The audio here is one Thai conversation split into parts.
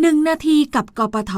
1นาทีกับกปท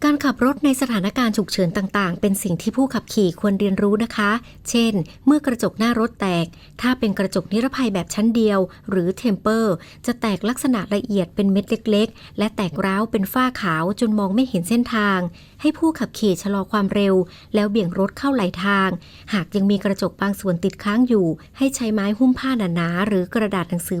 การขับรถในสถานการณ์ฉุกเฉินต่าง ๆ เป็นสิ่งที่ผู้ขับขี่ควรเรียนรู้นะคะ เช่น เมื่อกระจกหน้ารถแตก ถ้าเป็นกระจกนิรภัยแบบชั้นเดียว หรือเทมเปอร์ จะแตกลักษณะละเอียดเป็นเม็ดเล็ก ๆ และแตกร้าวเป็นฝ้าขาวจนมองไม่เห็นเส้นทาง ให้ผู้ขับขี่ชะลอความเร็ว แล้วเบี่ยงรถเข้าไหลทาง หากยังมีกระจกบางส่วนติดค้างอยู่ ให้ใช้ไม้หุ้มผ้าหนาๆหรือกระดาษหนังสือ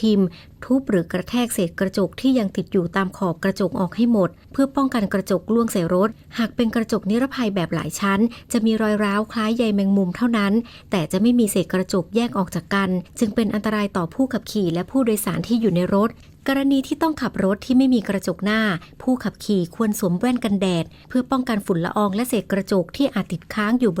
พิมพ์ ทุบหรือกระแทกเศษกระจกที่ยังติดอยู่ตามขอบกระจกออกให้หมด เพื่อป้องกันกระจกล่วงส่รถ หากเป็นกระจกนิรภัยแบบหลายชั้น จะมีรอยร้าวคล้ายใยแมงมุมเท่านั้น แต่จะไม่มีเศษกระจกแยกออกจากกัน จึงเป็นอันตรายต่อผู้ขับขี่และผู้โดยสารที่อยู่ในรถกรณีที่ต้องขับรถที่ไม่มีกระจกหน้า ผู้ขับขี่ควรสวมแว่นกันแดด เพื่อป้องกันฝุ่นละอองและเศษกระจกที่อาจติดค้างอยู่บ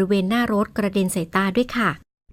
ริเวณหน้ารถกระเด็นใส่ตาด้วยค่ะ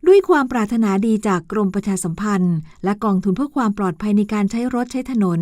ด้วยความปรารถนาดีจากกรมประชาสัมพันธ์ และกองทุนเพื่อความปลอดภัยในการใช้รถใช้ถนน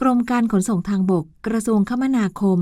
กรมการขนส่งทางบก กระทรวงคมนาคม